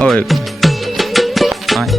ওই আয়।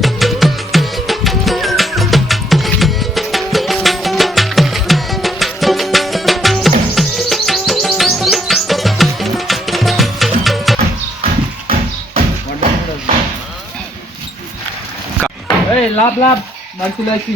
এই লাভ লাভ বাড়ি চলে আসি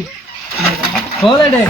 হলে রে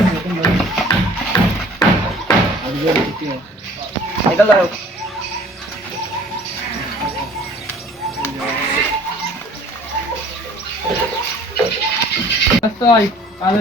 তাই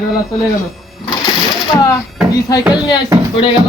বেলা চলে গেল। সাইকেল নিয়ে আসি? পড়ে গেল।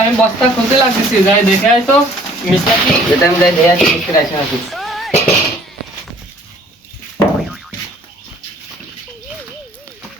আমি বস্তা খুলতে লাগতেছি, যাই দেখে আয় তো।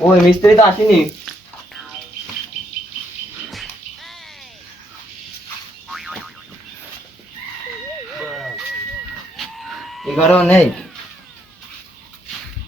ওই মিস্ত্রি তো আসেনি। ঘরেও নেই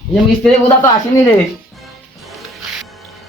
এই যে মিস্ত্রি বোধা তো আসেনি রে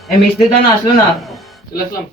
এই মিস্ত্রি তো না আসলো না চলে আসলাম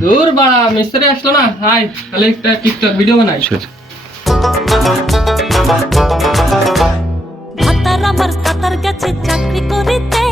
দূর বাড়া মিস্ত্রি আসলো না হাই তাহলে একটা টিকটক ভিডিও বানাই। ভাতার আমার কাতার গেছে চাকরি করিতে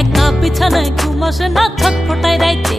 একা বিছানায় ঘুম না ছটফটাই রাইতে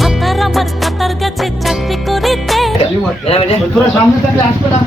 ভাতার আমার কাতার গেছে চাকরি করিতে সামনে থাকলে আসবে না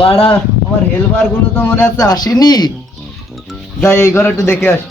বাড়া, আমার হেলপারগুলো তো মনে হচ্ছে আসেনি। যাই, এই ঘরে একটু দেখে আসি।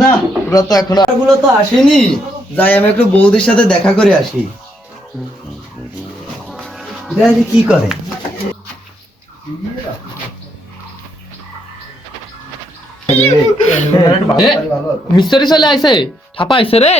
না, ওরা তো এখনগুলো তো আসেনি। যাই, আমি একটু বৌদির সাথে দেখা করে আসি। কি করে? মিস্ত্রি চলে আইছে। ঠাপা আইছে রে।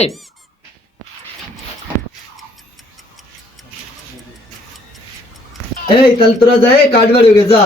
এই তাহলে তোরা যাই কাঠ বাড়ি যা।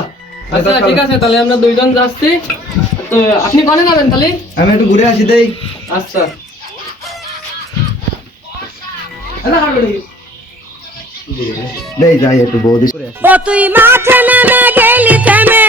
আচ্ছা ঠিক আছে তাহলে আমরা দুইজন যাচ্ছি। তো আপনি কনে যাবেন তাহলে? আমি একটু ঘুরে আসি দেই। আচ্ছা। দেই যাই একটু বৌদি। ও তুই মাঠে নেমে গেলি থেমে।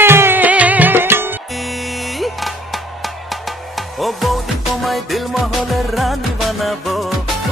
ও বৌদি তোমায় দিল মহলের রানী বানাবো।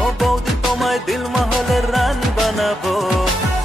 ও বৌদি তোমায় দিল মহলের রানী বানাবো।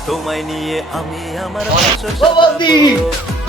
তোমায় নিয়ে আমি আমার বৌদি!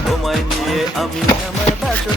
তোমায় নিয়ে আমি আমার বাসর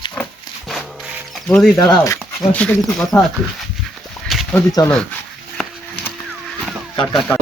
বৌদি দাঁড়াও তোমার সাথে কিছু কথা আছে। বৌদি চলো। কাট কাট কাট।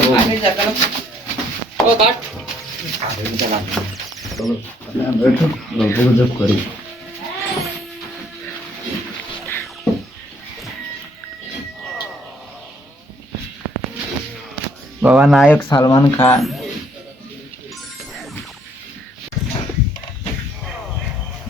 বাবা নায়ক সালমান খান।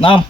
নাম।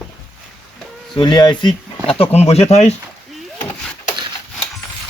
চলে আইসি এতক্ষণ বসে থাইস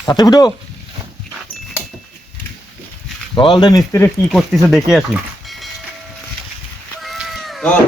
সাথে ফুটো। চল দে মিস্ত্রি কি করতেছে দেখে আসি। চল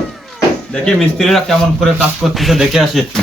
দেখি মিস্ত্রিরা কেমন করে কাজ করতেছে দেখে আসি একটু।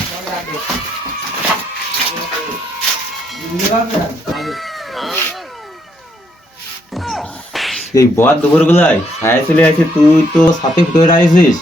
এই বদ দুপুর বেলায় ছায়া চলে আসে তুই তো সাথে ফুটে আইছিস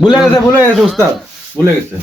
ভুলে গেছে ভুলে গেছে উস্তাদ। ভুলে গেছে।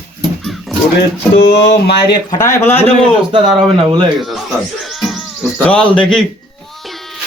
ওরে তো মায়ের ফাটায় ফেলা দেবো। উস্তাদ আর হবে না ভুলে গেছে উস্তাদ। চল দেখি।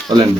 চলেন।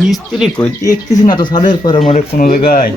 মিস্ত্রি কই? দেখতেছি না তো সাদের পরে মরে কোনো জায়গায়।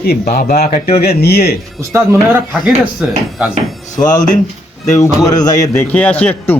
কি বাবা কাটে ওকে নিয়ে। উস্তাদ মনে হয় ওরা ফাঁকি দিচ্ছে। কাজে সোয়াল দিন তে উপরে যাইয়ে দেখে আসি একটু।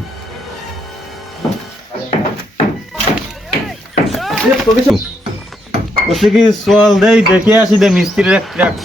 বলছি কি সোয়াল দেই দেখে আসি দে মিস্ত্রিরা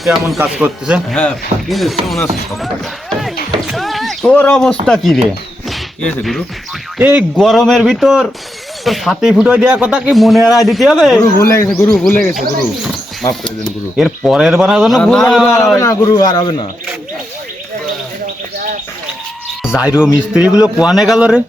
কেমন কাজ করতেছে। হ্যাঁ ফাঁকি দিচ্ছে মনে হচ্ছে তোর অবস্থা কি রে? কি হয়েছে এই গরমের ভিতর তোর ছাতি ফুটো দেওয়া কথা কি মনে হারাই দিতে হবে? গুরু ভুলে গেছে গুরু ভুলে গেছে গুরু। মাফ করে দেন গুরু। এর পরের বানার জন্য না, ভুল হবে না গুরু আর হবে না। যাই রো মিস্ত্রি গুলো কোয়ানে গেল রে?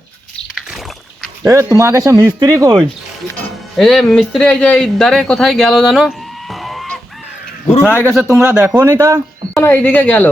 এ তোমার কাছে মিস্ত্রি কই? এই যে মিস্ত্রি এই যে এই দ্বারে কোথায় গেল জানো? কোথায় গেছে তোমরা দেখো নি তা? না এইদিকে গেল।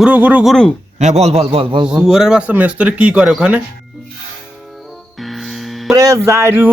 গুরু গুরু গুরু। হ্যাঁ বল বল বল বল সুয়ারের বাচ্চা মেস্তরি কি করে ওখানে? রে যাইরু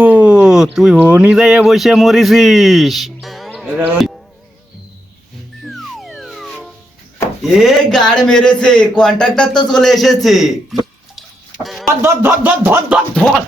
তুই হনি যাইয়ে বসে মরিছিস। এ গাড় মেরেছে কন্ট্রাক্টর তো চলে এসেছে। ধর ধর ধর ধর ধর ধর।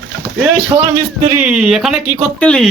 এই শালা মিস্ত্রি এখানে কি করতেলি?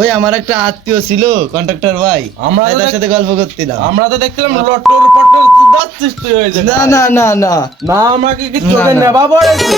ওই আমার একটা আত্মীয় ছিল কন্ট্রাক্টর ভাই। আমরা তার সাথে গল্প করছিলাম। আমরা তো দেখছিলাম লটর পটর যাচ্ছিস তুই ওই না না না না। না আমাকে কি না। নেবা পড়েছে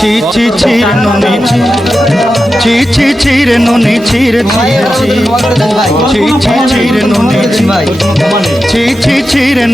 ছি ছি রে ননি ছি ছি ছি ছি রে ননি ছি রে ছি ভাই রে ছি ক্ষমা করে দেন ভাই। ছি ছি ছি রে ননি ছি ভাই। ছি ছি ছি রে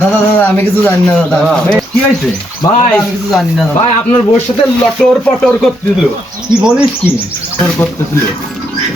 দাদা দাদা আমি কিছু জানি না দাদা। কি হয়েছে? ভাই আমি কিছু জানি না ভাই আপনার বউর সাথে লটর পটর করতেছিল। কি বলিস কি? তোর করতেছিল।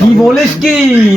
কি বলিস কি?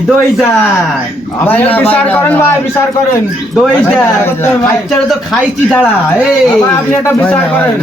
দই যায়। আপনি বিচার করেন ভাই বিচার করেন। দই যায়। বাচ্চারা তো খাইছি দাঁড়া এই আপনি একটা বিচার করেন।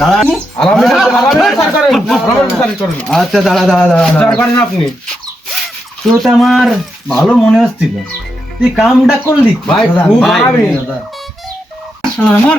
দাঁড়া আরামে আরামে বিচার করেন বিচার করেন। আচ্ছা দাঁড়া দাঁড়া দাঁড়া বিচার করেন আপনি। তো তো আমার ভালো মনে হচ্ছিল। তুই কামটা করলি ভাই, খুব ভাই, দাদা। আমার